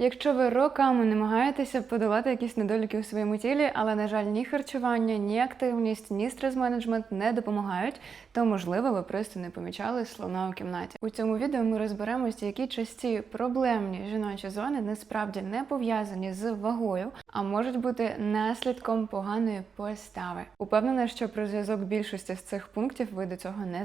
Якщо ви роками намагаєтеся подолати якісь недоліки у своєму тілі, але, на жаль, ні харчування, ні активність, ні стрес-менеджмент не допомагають, то можливо ви просто не помічали слона у кімнаті. У цьому відео ми розберемося, які часті проблемні жіночі зони насправді не пов'язані з вагою, а можуть бути наслідком поганої постави. Упевнена, що про зв'язок більшості з цих пунктів ви до цього не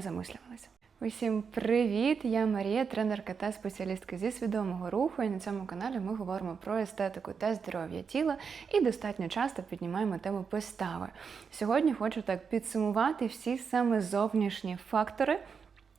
замислювалися. Усім привіт! Я Марія, тренерка та спеціалістка зі свідомого руху. І на цьому каналі ми говоримо про естетику та здоров'я тіла і достатньо часто піднімаємо тему постави. Сьогодні хочу так підсумувати всі саме зовнішні фактори.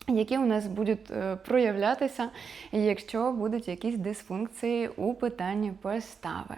Які у нас будуть е, проявлятися, якщо будуть якісь дисфункції у питанні постави?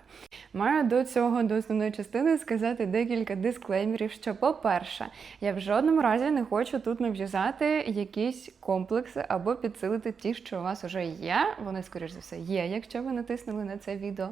Маю до цього до основної частини сказати декілька дисклеймерів. Що, по-перше, я в жодному разі не хочу тут нав'язати якісь комплекси або підсилити ті, що у вас вже є. Вони, скоріш за все, є, якщо ви натиснули на це відео.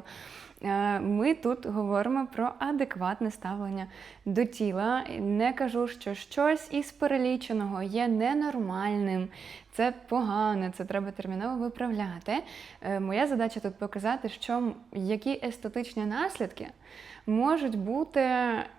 Е, Ми тут говоримо про адекватне ставлення до тіла. Не кажу, що щось із переліченого є ненормальним, це погано, це треба терміново виправляти. Е, Моя задача тут показати, що які естетичні наслідки можуть бути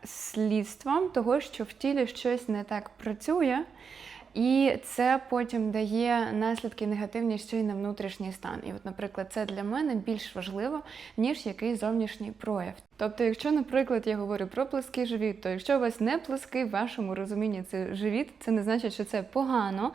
слідством того, що в тілі щось не так працює. І це потім дає наслідки негативні ще й на внутрішній стан. І, от, наприклад, це для мене більш важливо, ніж якийсь зовнішній прояв. Тобто, якщо, наприклад, я говорю про плоский живіт, то якщо у вас не плоский в вашому розумінні це живіт, це не значить, що це погано.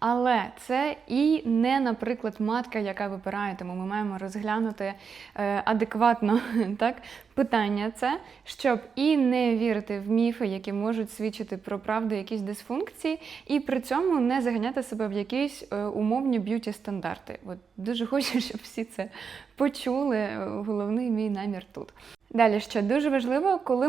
Але це і не, наприклад, матка, яка випирає, тому ми маємо розглянути е, адекватно так, питання це, щоб і не вірити в міфи, які можуть свідчити про правду якісь дисфункції, і при цьому не заганяти себе в якісь е, умовні б'юті стандарти. От дуже хочу, щоб всі це почули. Головний мій намір тут. Далі, що дуже важливо, коли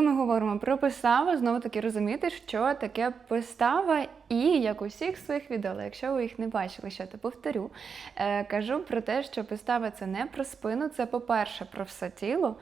ми говоримо про поставу, знову таки розуміти, що таке постава, і як у всіх своїх відео, але якщо ви їх не бачили, ще то повторю, е, кажу про те, що постава це не про спину, це по-перше, про все тіло.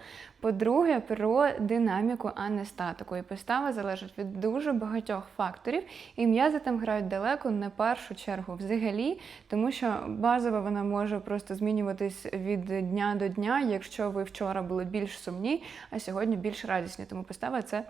По-друге, про динаміку, а не статику. І постава залежить від дуже багатьох факторів, і м'язи там грають далеко не першу чергу взагалі, тому що базово вона може просто змінюватись від дня до дня, якщо ви вчора були більш сумні, а сьогодні більш радісні. Тому постава це.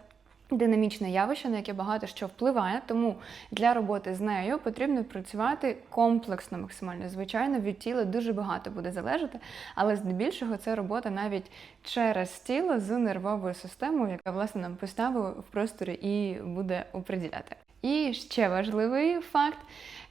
Динамічне явище, на яке багато що впливає, тому для роботи з нею потрібно працювати комплексно, максимально. Звичайно, від тіла дуже багато буде залежати, але здебільшого це робота навіть через тіло з нервовою системою, яка власне нам поставу в просторі і буде оприділяти. І ще важливий факт,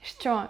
що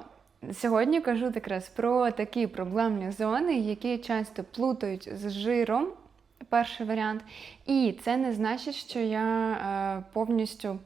сьогодні кажу якраз про такі проблемні зони, які часто плутають з жиром. Перший варіант. І це не значить, що я е, повністю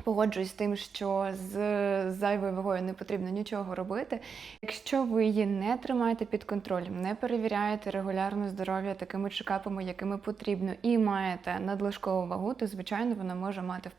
погоджуюсь з тим, що з зайвою вагою не потрібно нічого робити. Якщо ви її не тримаєте під контролем, не перевіряєте регулярно здоров'я такими чекапами, якими потрібно, і маєте надлишкову вагу, то звичайно вона може мати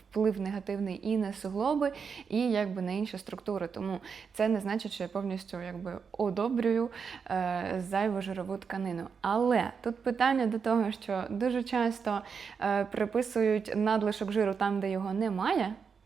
вплив негативний і на суглоби, і якби на інші структури. Тому це не значить, що я повністю якби одобрюю е, зайву жирову тканину. Але тут питання до того, що дуже часто е, приписують надлишок жиру там, де його немає.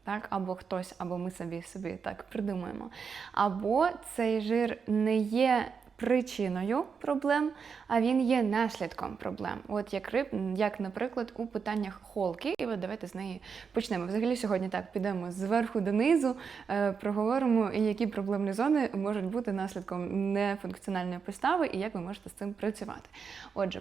Так, або хтось, або ми собі собі так придумаємо. Або цей жир не є причиною проблем, а він є наслідком проблем. От як риб, як, наприклад, у питаннях холки, і от давайте з неї почнемо. Взагалі сьогодні так підемо зверху донизу, е, проговоримо, які проблемні зони можуть бути наслідком нефункціональної постави, і як ви можете з цим працювати. Отже,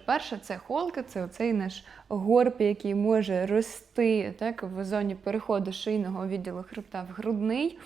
перше, це холка, це оцей наш горб, який може рости так, в зоні переходу шийного відділу хребта в грудний.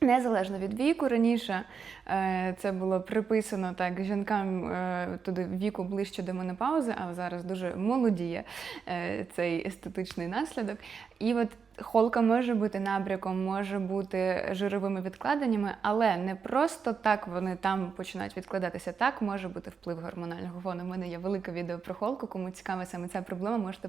Незалежно від віку, раніше е, це було приписано так жінкам е, туди віку ближче до менопаузи, а зараз дуже молодіє е, цей естетичний наслідок. І от холка може бути набряком, може бути жировими відкладеннями, але не просто так вони там починають відкладатися. Так може бути вплив гормонального фону. У мене є велике відео про холку. Кому цікава саме ця проблема, можете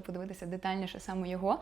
подивитися детальніше саме його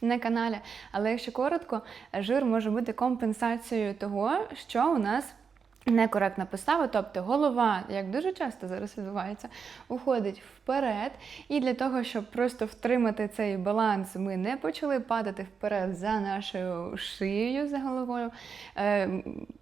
на каналі. Але якщо коротко, жир може бути компенсацією того, що у нас Некоректна постава, тобто голова, як дуже часто зараз відбувається, уходить вперед. І для того, щоб просто втримати цей баланс, ми не почали падати вперед за нашою шиєю за головою. Е,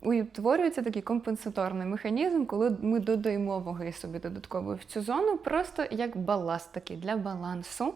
утворюється такий компенсаторний механізм, коли ми додаємо ваги собі додатково в цю зону, просто як баласт такий для балансу.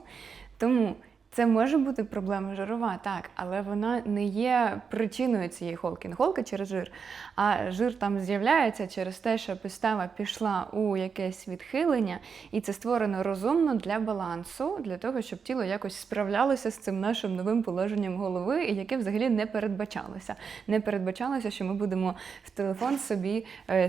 Тому це може бути проблема жирова, так, але вона не є причиною цієї холки. Не холка через жир, а жир там з'являється через те, що постава пішла у якесь відхилення, і це створено розумно для балансу, для того, щоб тіло якось справлялося з цим нашим новим положенням голови, яке взагалі не передбачалося. Не передбачалося, що ми будемо в телефон собі е,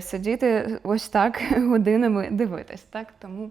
сидіти ось так годинами дивитись. Так тому.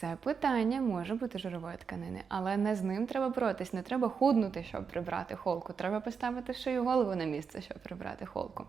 Це питання може бути жирової тканини, але не з ним треба боротись. Не треба худнути, щоб прибрати холку. Треба поставити шию голову на місце, щоб прибрати холку.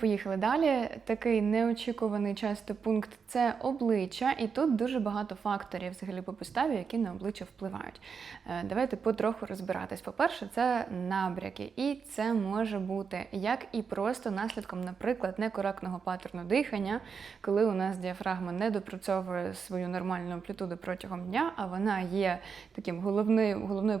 Поїхали далі. Такий неочікуваний часто пункт це обличчя, і тут дуже багато факторів взагалі по поставі, які на обличчя впливають. Е, Давайте потроху розбиратись. По-перше, це набряки, і це може бути як і просто наслідком, наприклад, некоректного паттерну дихання, коли у нас діафрагма не допрацьовує свою нормальну амплітуду протягом дня, а вона є таким головною, головною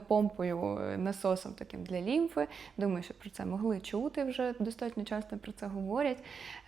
помпою, е, насосом таким для лімфи. Думаю, що про це могли чути вже достатньо часто про це говорять.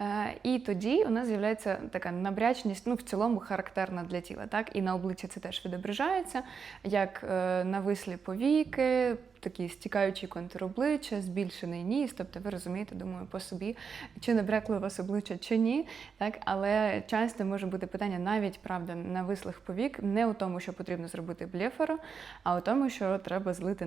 Е, І тоді у нас з'являється така набрячність, ну в цілому характерна для тіла. Так і на обличчі це теж відображається, як е, навислі повіки, такий стікаючий контур обличчя, збільшений ніс. Тобто, ви розумієте, думаю, по собі, чи набрякло у вас обличчя, чи ні. Так, але часто може бути питання навіть правда навислих повік, не у тому, що потрібно зробити блефору, а у тому, що треба злити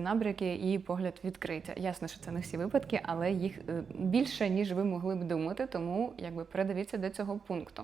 набряки і погляд відкриття. Ясно, що це не всі випадки, але їх е, більше, ніж ви могли б думати, тому якби передивіться до цього пункту.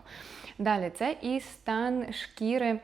Далі це і стан шкіри.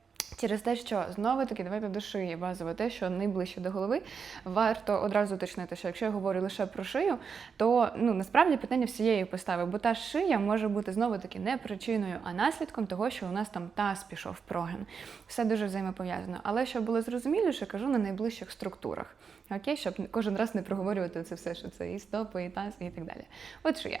Через те, що знову таки давайте до шиї базово те, що найближче до голови, варто одразу уточнити, що якщо я говорю лише про шию, то ну насправді питання всієї постави, бо та шия може бути знову таки не причиною, а наслідком того, що у нас там таз пішов прогин. Все дуже взаємопов'язано. Але щоб було зрозуміліше, кажу на найближчих структурах. Окей, щоб кожен раз не проговорювати це все, що це і стопи, і таз, і так далі. От шия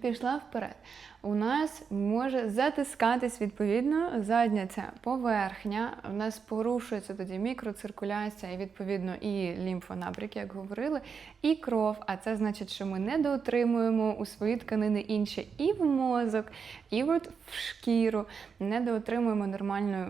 пішла вперед. У нас може затискатись відповідно задня ця поверхня. У нас порушується тоді мікроциркуляція, і відповідно і лімфонабряки, як говорили, і кров. А це значить, що ми недоотримуємо у свої тканини інші і в мозок, і от в шкіру, недоотримуємо нормальної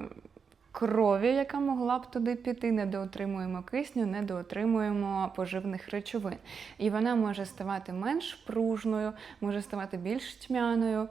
крові, яка могла б туди піти, недоотримуємо кисню, недоотримуємо поживних речовин. І вона може ставати менш пружною, може ставати більш тьмяною.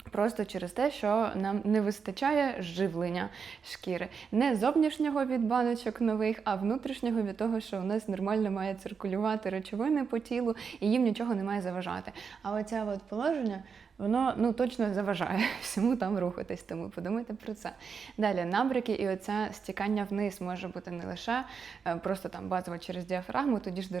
Просто через те, що нам не вистачає живлення шкіри. Не зовнішнього від баночок нових, а внутрішнього від того, що у нас нормально має циркулювати речовини по тілу, і їм нічого не має заважати. А оце от положення, воно ну точно заважає всьому там рухатись. Тому подумайте про це. Далі набряки і оце стікання вниз може бути не лише е, просто там базово через діафрагму. Тоді ж, до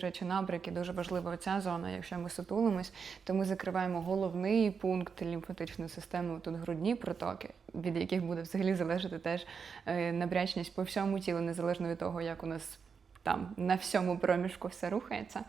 речі, набряки дуже важлива оця зона. Якщо ми сутулимось, то ми закриваємо головний пункт лімфатичної системи, тут грудні протоки, від яких буде взагалі залежати теж е, набрячність по всьому тілу, незалежно від того, як у нас там на всьому проміжку все рухається.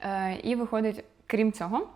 Е, І виходить, крім цього.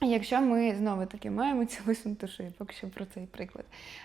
Якщо ми знову таки маємо цілисну шию, поки що про цей приклад,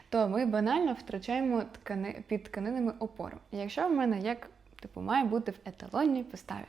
то ми банально втрачаємо ткани під тканинами опору. Якщо в мене як типу має бути в еталонній поставі,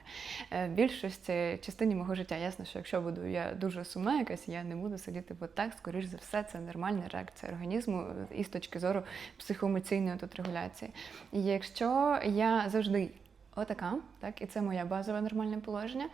Е, в більшості частині мого життя ясно, що якщо буду я дуже сумна, якась я не буду сидіти от так, скоріш за все, це нормальна реакція організму е, і з точки зору психоемоційної тут регуляції. Якщо я завжди отака, так, і це моє базове нормальне положення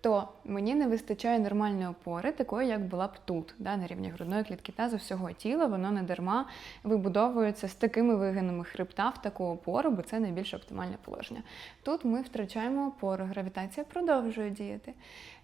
то мені не вистачає нормальної опори, такої, як була б тут, да, на рівні грудної клітки тазу всього тіла, воно не дарма вибудовується з такими вигинами хребта в таку опору, бо це найбільш оптимальне положення. Тут ми втрачаємо опору, гравітація продовжує діяти.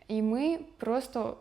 І ми просто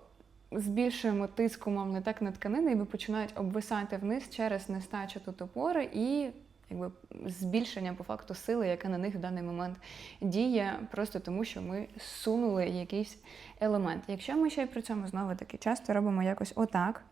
збільшуємо тиск, умовно так на тканини, і вони починають обвисати вниз через нестачу тут опори і якби збільшення по факту сили, яка на них в даний момент діє, просто тому, що ми сунули якийсь елемент. Якщо ми ще й при цьому знову таки часто робимо якось отак.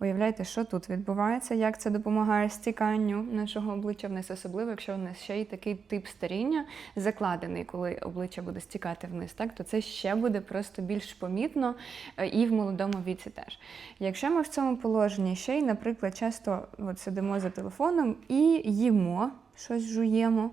Уявляйте, що тут відбувається, як це допомагає стіканню нашого обличчя вниз, особливо, якщо у нас ще й такий тип старіння закладений, коли обличчя буде стікати вниз, так то це ще буде просто більш помітно е, і в молодому віці теж. Якщо ми в цьому положенні ще й, наприклад, часто от сидимо за телефоном і їмо, щось жуємо,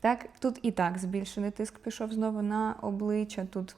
так тут і так збільшений тиск пішов знову на обличчя. Тут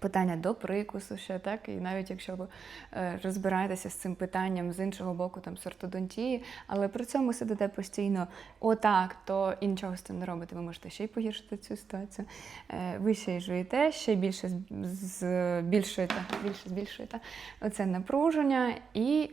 питання до прикусу ще, так? І навіть якщо ви е, розбираєтеся з цим питанням з іншого боку, там з ортодонтії, але при цьому сидите постійно отак, то і нічого з цим не робите. Ви можете ще й погіршити цю ситуацію. Е, ви ще й жуєте, ще більше збільшуєте, більше збільшуєте оце напруження і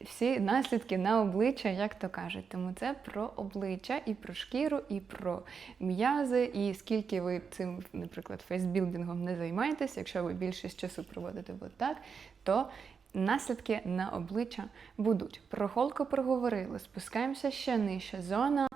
всі наслідки на обличчя, як то кажуть. Тому це про обличчя і про шкіру, і про м'язи. І скільки ви цим, наприклад, фейсбілдингом не займаєтесь, якщо ви більшість часу проводите от то наслідки на обличчя будуть. Про холку проговорили, спускаємося ще нижче. Зона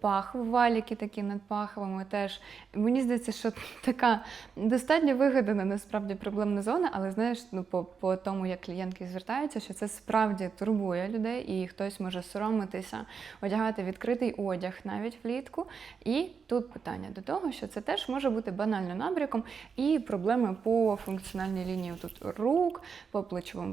пахв, валіки такі над пахвами теж. Мені здається, що така достатньо вигадана насправді проблемна зона, але знаєш, ну по, по тому, як клієнтки звертаються, що це справді турбує людей, і хтось може соромитися, одягати відкритий одяг навіть влітку. І тут питання до того, що це теж може бути банально набряком і проблеми по функціональній лінії тут рук, по плечовому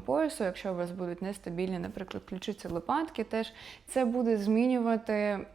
поясу. Якщо у вас будуть нестабільні, наприклад, ключиці лопатки, теж це буде змінювати.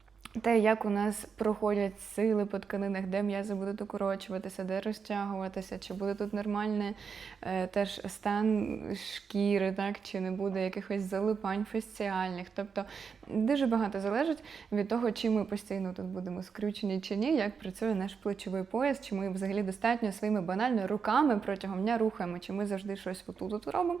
Те, як у нас проходять сили по тканинах, де м'язи будуть укорочуватися, де розтягуватися, чи буде тут нормальний е, теж стан шкіри, так, чи не буде якихось залипань фасціальних. Тобто дуже багато залежить від того, чи ми постійно тут будемо скрючені чи ні, як працює наш плечовий пояс, чи ми взагалі достатньо своїми банально руками протягом дня рухаємо, чи ми завжди щось отут от робимо,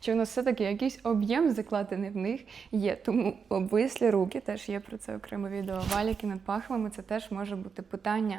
чи у нас все-таки якийсь об'єм закладений в них є. Тому обвислі руки, теж є про це окреме відео. Валіки над пахвами це теж може бути питання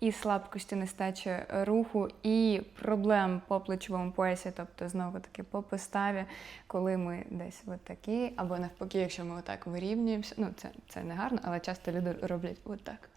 і слабкості нестачі руху, і проблем по плечовому поясі, тобто знову таки по поставі, коли ми десь от такі, або навпаки, якщо ми отак вирівнюємося. Ну це, це не гарно, але часто люди роблять отак.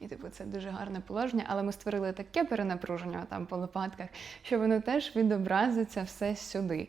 І типу це дуже гарне положення, але ми створили таке перенапруження там по лопатках, що воно теж відобразиться все сюди.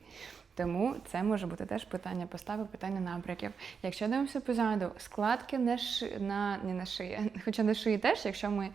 Тому це може бути теж питання постави, питання набряків. Якщо дивимося позаду, складки на ши... на не на шиї, хоча на шиї теж, якщо ми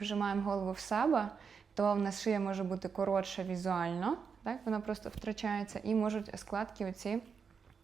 вжимаємо голову в саба, то в нас шия може бути коротша візуально, так вона просто втрачається, і можуть складки оці.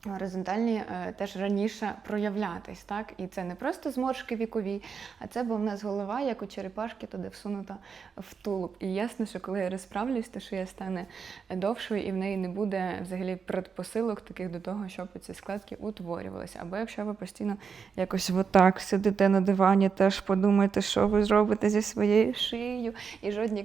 Горизонтальні е, теж раніше проявлятись, так? І це не просто зморшки вікові, а це бо в нас голова, як у черепашки, туди всунута в тулуб. І ясно, що коли я розправлюсь, то шия стане довшою, і в неї не буде взагалі предпосилок таких до того, щоб ці складки утворювалися. Або якщо ви постійно якось отак сидите на дивані, теж подумайте, що ви зробите зі своєю шиєю, і жодні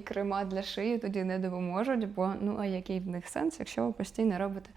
крема для шиї тоді не допоможуть, бо ну а який в них сенс, якщо ви постійно робите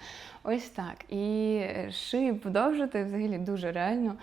ось так. І шию подовжити взагалі дуже реально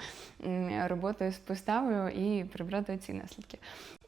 роботою з поставою і прибрати ці наслідки.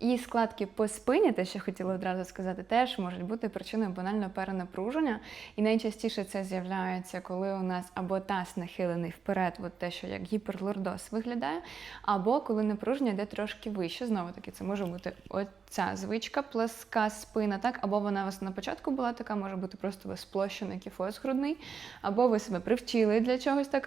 І складки по спині, те, що хотіла одразу сказати, теж можуть бути причиною банального перенапруження. І найчастіше це з'являється, коли у нас або таз нахилений вперед, от те, що як гіперлордоз виглядає, або коли напруження йде трошки вище. Знову таки, це може бути оця звичка, пласка спина, так, або вона у вас на початку була така, може бути просто у вас сплощений кіфоз грудний, або ви себе привчили для чогось так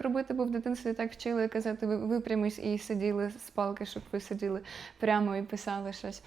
робити, бо в дитинстві так вчили казати, ви випрямись і сиділи з палки, щоб ви сиділи прямо і писали щось.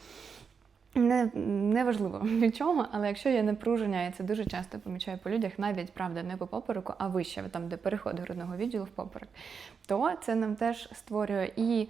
Не, неважливо від чого, але якщо є напруження, я це дуже часто помічаю по людях, навіть правда, не по попереку, а вище, там, де переход грудного відділу в поперек, то це нам теж створює і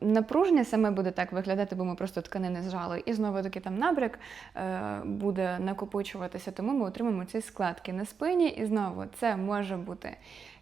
напруження саме буде так виглядати, бо ми просто тканини зжали, і знову таки там набряк е, буде накопичуватися, тому ми отримаємо ці складки на спині, і знову це може бути.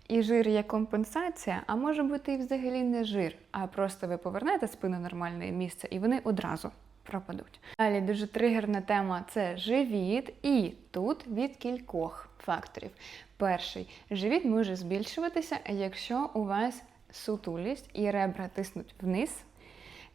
І жир є компенсація, а може бути і взагалі не жир, а просто ви повернете спину нормальне місце, і вони одразу пропадуть. Далі дуже тригерна тема це живіт, і тут від кількох факторів. Перший живіт може збільшуватися, якщо у вас сутулість і ребра тиснуть вниз.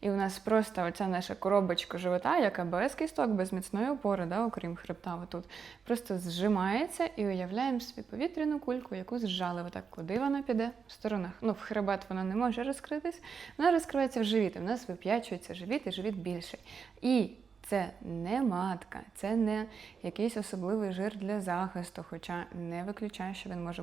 І у нас просто оця наша коробочка живота, яка без кісток, без міцної опори, да, окрім хребта, отут, просто зжимається і уявляємо собі повітряну кульку, яку зжали. Отак, куди вона піде? В сторонах. Ну, в хребет вона не може розкритись, вона розкривається в живіт. і В нас вип'ячується живіт і живіт більший. І Це не матка, це не якийсь особливий жир для захисту, хоча не виключає, що він може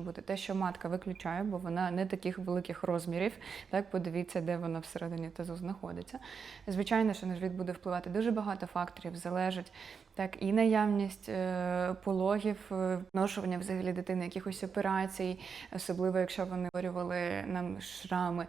бути. Те, що матка виключає, бо вона не таких великих розмірів. Так, подивіться, де вона всередині тазу знаходиться. Звичайно, що на живіт буде впливати дуже багато факторів, залежить так і наявність е, пологів, е, ношування взагалі дитини, якихось операцій, особливо якщо вони створювали нам шрами.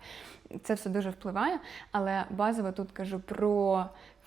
Це все дуже впливає, але базово тут кажу про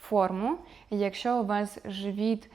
форму. Якщо у вас живіт,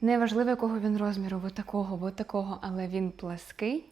неважливо якого він розміру, бо такого, бо такого, але він плаский,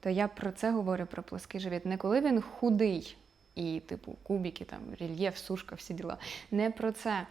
то я про це говорю про плаский живіт. Не коли він худий. І, типу, кубики, там, рельєф, сушка, всі діла. Не про це.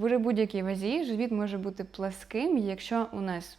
При будь-якій вазі живіт може бути пласким, якщо у нас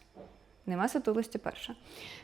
нема сутулості перше.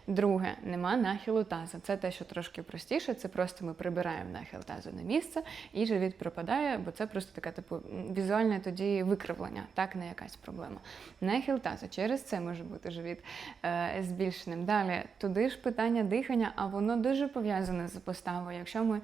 Друге, нема нахилу тазу. Це те, що трошки простіше. Це просто ми прибираємо нахил тазу на місце, і живіт пропадає, бо це просто таке, типу, візуальне тоді викривлення, так не якась проблема. Нахил тазу. Через це може бути живіт е, збільшеним. Далі туди ж питання дихання, а воно дуже пов'язане з поставою. Якщо ми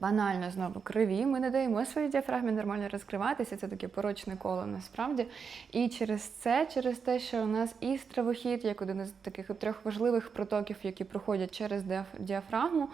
банально знову криві, ми не даємо своїй діафрагмі нормально розкриватися, це таке порочне коло насправді. І через це, через те, що у нас і стравохід, як один із таких трьох важливих протоків, які проходять через діафрагму,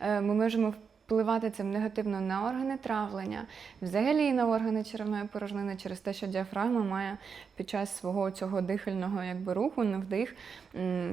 е, ми можемо впливати цим негативно на органи травлення, взагалі на органи черевної порожнини, через те, що діафрагма має під час свого цього дихального якби, руху на вдих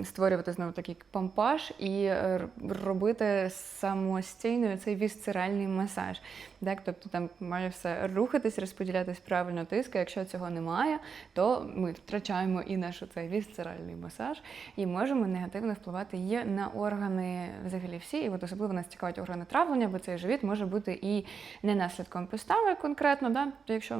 створювати знову такий помпаж і е, робити самостійно цей вісцеральний масаж. Так? Тобто там має все рухатись, розподілятись правильно тиск. Якщо цього немає, то ми втрачаємо і наш цей вісцеральний масаж і можемо негативно впливати і на органи взагалі всі. І от особливо нас цікавить органи травлення, бо цей живіт може бути і не наслідком постави конкретно, да? якщо у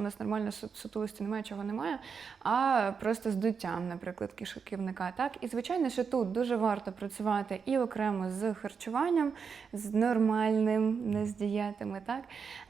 нас нормально су- сутулості немає, чого немає, а просто здуттям, наприклад, кишківника. Так? І звичайно, що тут дуже варто працювати і окремо з харчуванням, з нормальним, не з дієтами. Так?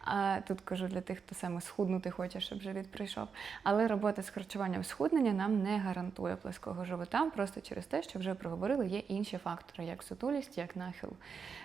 А тут кажу для тих, хто саме схуднути хоче, щоб живіт прийшов. Але робота з харчуванням схуднення нам не гарантує плоского живота, просто через те, що вже проговорили, є інші фактори, як сутулість, як нахил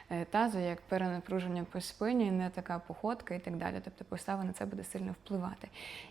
е, тазу, як перенапруження по спині, не така походка і так далі. Тобто постава на це буде сильно впливати.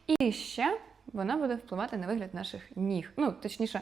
І ще вона буде впливати на вигляд наших ніг. Ну, точніше,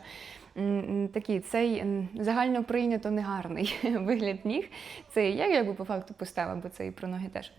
такий цей загально прийнято негарний вигляд ніг. Це як якби по факту постава, бо це і про ноги теж.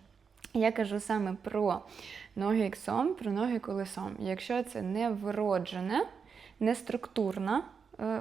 Я кажу саме про ноги іксом, про ноги колесом. Якщо це не вроджене, не структурна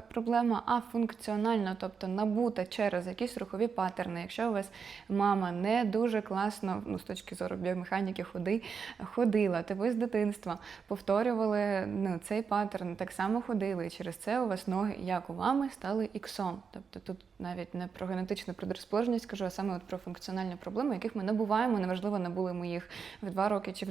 проблема, а функціональна, тобто набута через якісь рухові паттерни. Якщо у вас мама не дуже класно, ну, з точки зору біомеханіки ходи, ходила, то ви з дитинства повторювали ну, цей паттерн, так само ходили, і через це у вас ноги, як у мами, стали іксом. Тобто тут навіть не про генетичну предрозположеність кажу, а саме от про функціональні проблеми, яких ми набуваємо, неважливо, набули ми їх в 2 роки чи в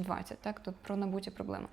20. Так, тут про набуті проблеми.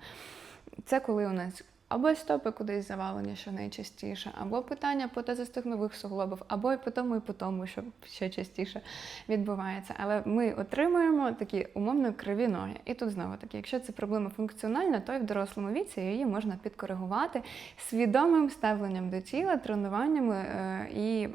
Це коли у нас або стопи кудись завалені, що найчастіше, або питання по тазостегнових суглобів, або і по тому, і по тому, що ще частіше відбувається. Але ми отримуємо такі умовно криві ноги. І тут знову таки, якщо це проблема функціональна, то і в дорослому віці її можна підкоригувати свідомим ставленням до тіла, тренуваннями е, і.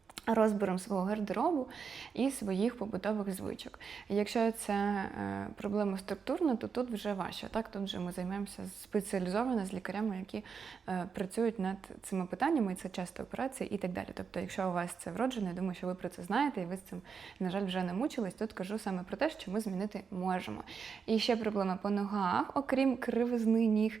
Розбором свого гардеробу і своїх побутових звичок. Якщо це е, проблема структурна, то тут вже важче. Так, тут вже ми займаємося спеціалізовано з лікарями, які е, працюють над цими питаннями, і це часто операції і так далі. Тобто, якщо у вас це вроджено, я думаю, що ви про це знаєте, і ви з цим, на жаль, вже не мучились. Тут кажу саме про те, що ми змінити можемо. І ще проблема по ногах, окрім кривизни ніг,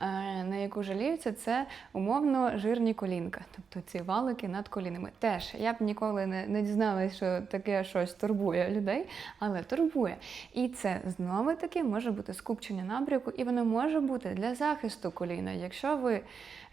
е, на яку жаліються, це умовно жирні колінка, тобто ці валики над колінами. Теж я ніколи не, не дізналась, що таке щось турбує людей, але турбує. І це знову таки може бути скупчення набряку, і воно може бути для захисту коліна. Якщо ви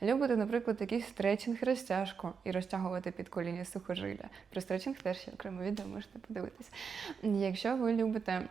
любите, наприклад, якийсь стретчинг розтяжку і розтягувати під коліні сухожилля. Про стретчинг теж є окреме відео можете подивитись. Якщо ви любите.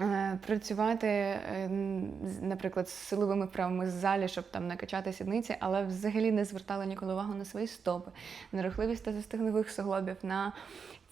Е, Працювати, е, наприклад, з силовими вправами з залі, щоб там накачати сідниці, але взагалі не звертали ніколи увагу на свої стопи, на рухливість та тазостегнових суглобів, на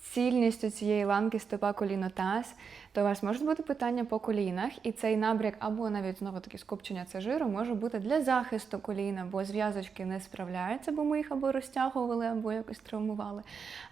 цільність цієї ланки стопа коліно таз, то у вас можуть бути питання по колінах, і цей набряк або навіть знову таки скупчення це жиру може бути для захисту коліна, бо зв'язочки не справляються, бо ми їх або розтягували, або якось травмували.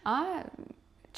А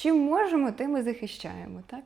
чим можемо, тим і захищаємо. Так?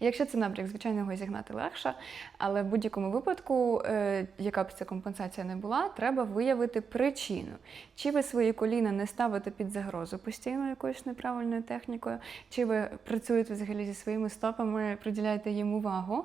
Якщо це набряк, звичайно, його зігнати легше, але в будь-якому випадку, е, яка б ця компенсація не була, треба виявити причину. Чи ви свої коліна не ставите під загрозу постійно якоюсь неправильною технікою, чи ви працюєте взагалі зі своїми стопами, приділяєте їм увагу.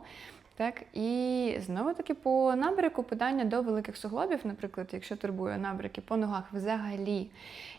Так, і знову таки по набряку питання до великих суглобів, наприклад, якщо турбує набряки по ногах взагалі,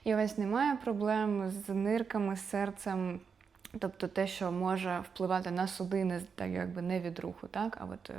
і у вас немає проблем з нирками, з серцем, тобто те, що може впливати на судини, так якби не від руху, так, а от е,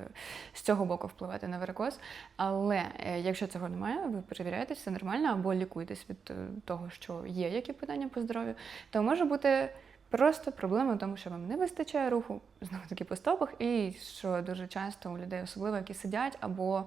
з цього боку впливати на варикоз. Але е, якщо цього немає, ви перевіряєте, все нормально, або лікуєтесь від е, того, що є які питання по здоров'ю, то може бути. Просто проблема в тому, що вам не вистачає руху, знову таки по стопах, і що дуже часто у людей, особливо які сидять або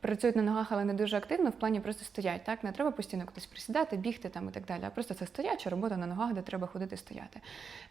працюють на ногах, але не дуже активно, в плані просто стоять. Так не треба постійно кудись присідати, бігти там і так далі. А просто це стояча робота на ногах, де треба ходити стояти.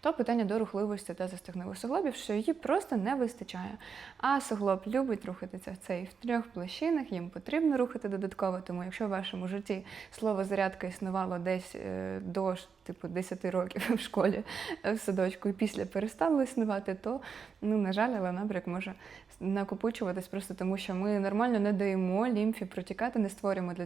То питання до рухливості та застигнових суглобів, що її просто не вистачає. А суглоб любить рухатися в цей в трьох площинах, їм потрібно рухати додатково. Тому якщо в вашому житті слово зарядка існувало десь е, до типу 10 років в школі е, в садочку і після перестали існувати, то ну на жаль, але набряк може накопичуватись просто тому, що ми нормально не даємо лімфі протікати, не створюємо для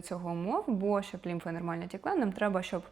цього умов, бо щоб лімфа нормально тікла, нам треба, щоб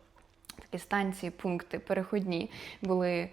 такі станції, пункти переходні були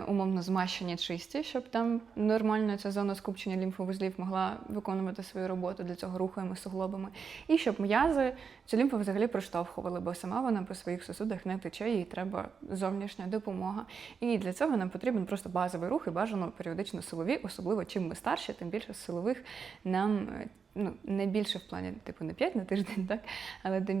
умовно змащені чисті, щоб там нормально ця зона скупчення лімфовузлів могла виконувати свою роботу. Для цього рухаємо суглобами. І щоб м'язи цю лімфу взагалі проштовхували, бо сама вона по своїх сосудах не тече, їй треба зовнішня допомога. І для цього нам потрібен просто базовий рух і бажано періодично силові, особливо чим ми старші, тим більше силових нам. Ну, не більше в плані, типу, не 5 на тиждень, так? але тим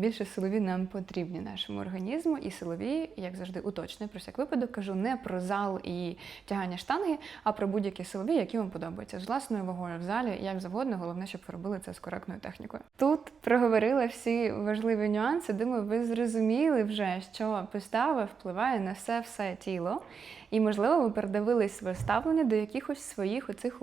більше силові нам потрібні нашому організму. І силові, як завжди, уточнюю про всяк випадок, кажу не про зал і тягання штанги, а про будь-які силові, які вам подобаються. З власною вагою в залі, як завгодно, головне, щоб ви робили це з коректною технікою. Тут проговорила всі важливі нюанси. Думаю, ви зрозуміли вже, що постава впливає на все все тіло. І, можливо, ви передивились своє ставлення до якихось своїх оцих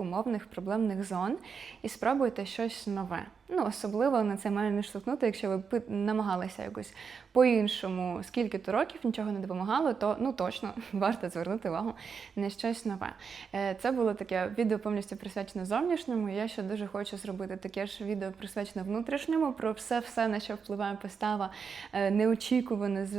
умовних проблемних зон і спробуйте щось нове. Ну, особливо на це має не штовхнути, якщо ви намагалися якось по-іншому, скільки то років нічого не допомагало, то ну точно варто звернути увагу на щось нове. Е, Це було таке відео повністю присвячене зовнішньому. Я ще дуже хочу зробити таке ж відео присвячене внутрішньому, про все, все на що впливає постава, е, неочікуване з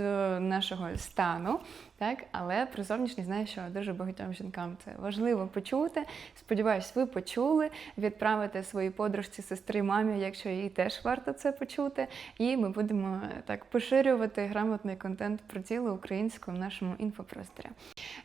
нашого стану. Так, але про зовнішність знаю, що дуже багатьом жінкам це важливо почути. Сподіваюсь, ви почули. Відправити своїй подружці, сестри, мамі, якщо їй теж варто це почути. І ми будемо так поширювати грамотний контент про тіло українською в нашому інфопросторі.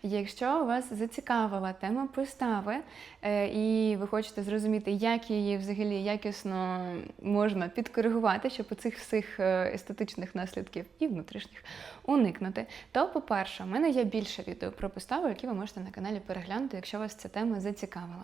Якщо вас зацікавила тема постави, е, і ви хочете зрозуміти, як її взагалі якісно можна підкоригувати, щоб оцих всіх е, естетичних наслідків і внутрішніх уникнути, то, по-перше, в мене є більше відео про поставу, які ви можете на каналі переглянути, якщо вас ця тема зацікавила.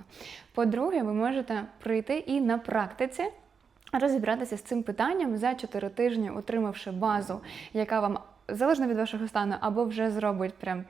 По-друге, ви можете прийти і на практиці. Розібратися з цим питанням за 4 тижні, отримавши базу, яка вам залежно від вашого стану, або вже зробить прям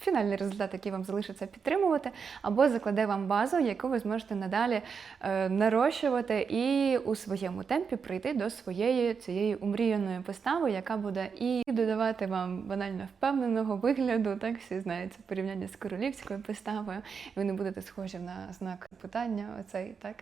фінальний результат, який вам залишиться підтримувати, або закладе вам базу, яку ви зможете надалі е, нарощувати і у своєму темпі прийти до своєї цієї умріяної постави, яка буде і додавати вам банально впевненого вигляду. Так всі знають порівняння з королівською поставою. Ви не будете схожі на знак питання. Оцей так.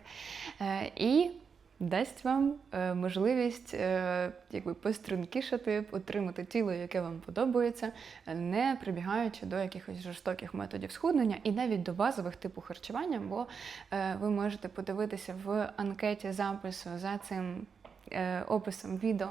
Е, і дасть вам е, можливість е, якби пострункішати, отримати тіло, яке вам подобається, не прибігаючи до якихось жорстоких методів схуднення і навіть до базових типу харчування, бо е, ви можете подивитися в анкеті запису за цим. Е, Описом відео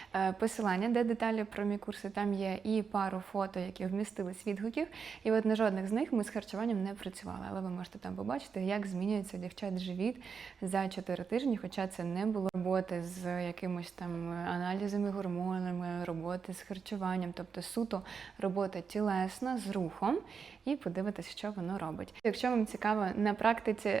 е, посилання, де деталі про мій курси там є, і пару фото, які вмістились відгуків. І от на жодних з них ми з харчуванням не працювали, але ви можете там побачити, як змінюється дівчат живіт за 4 тижні, хоча це не було роботи з якимось там аналізами, гормонами, роботи з харчуванням, тобто суто робота тілесна з рухом. І подивитись, що воно робить. Якщо вам цікаво на практиці,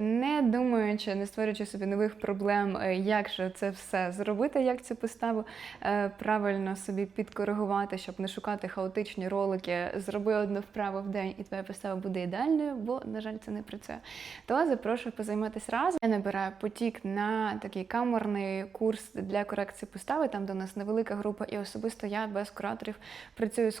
не думаючи, не створюючи собі нових проблем, е, як же це все зробити, як цю поставу е, правильно собі підкоригувати, щоб не шукати хаотичні ролики, зроби одну вправу в день, і твоя постава буде ідеальною, бо, на жаль, це не працює. То запрошую позайматися разом. Я набираю потік на такий камерний курс для корекції постави, там у нас невелика група, і особисто я без кураторів працюю з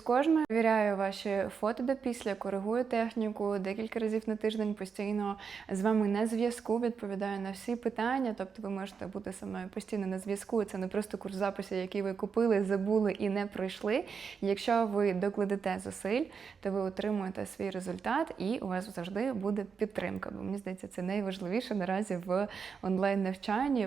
кожною, перевіряю ваші фото до після, коригую техніку декілька разів на тиждень постійно з вами на зв'язку, відповідаю на всі питання. Тобто ви можете бути зі мною постійно на зв'язку. Це не просто курс запису, який ви купили, забули і не пройшли. Якщо ви докладете зусиль, то ви отримуєте свій результат, і у вас завжди буде підтримка. Бо мені здається, це найважливіше наразі в онлайн навчанні,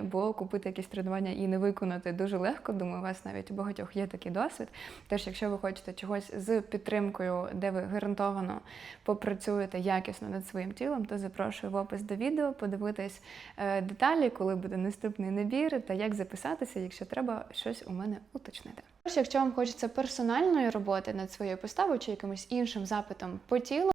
бо купити якісь тренування і не виконати дуже легко. Думаю, у вас навіть у багатьох є такий досвід. Тож, якщо ви хочете чогось з підтримкою, де ви гарантовано попрацюєте якісно над своїм тілом, то запрошую в опис до відео подивитись е, деталі, коли буде наступний набір та як записатися, якщо треба щось у мене уточнити. Якщо вам хочеться персональної роботи над своєю поставою чи якимось іншим запитом по тілу,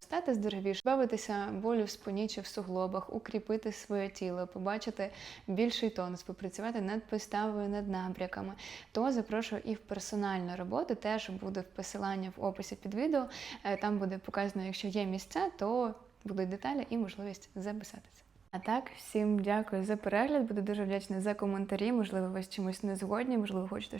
стати здоровіше, бавитися болю в спині чи в суглобах, укріпити своє тіло, побачити більший тонус, попрацювати над поставою, над набряками, то запрошую і в персональну роботу. Теж буде в посилання в описі під відео. Е, Там буде показано, якщо є місця, то будуть деталі і можливість записатися. А так, всім дякую за перегляд. Буду дуже вдячна за коментарі. Можливо, ви з чимось не згодні, можливо, хочете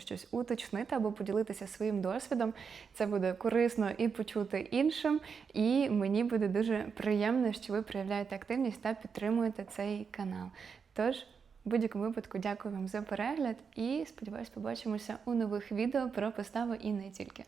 щось уточнити або поділитися своїм досвідом. Це буде корисно і почути іншим. І мені буде дуже приємно, що ви проявляєте активність та підтримуєте цей канал. Тож, в будь-якому випадку, дякую вам за перегляд і сподіваюсь, побачимося у нових відео про поставу і не тільки.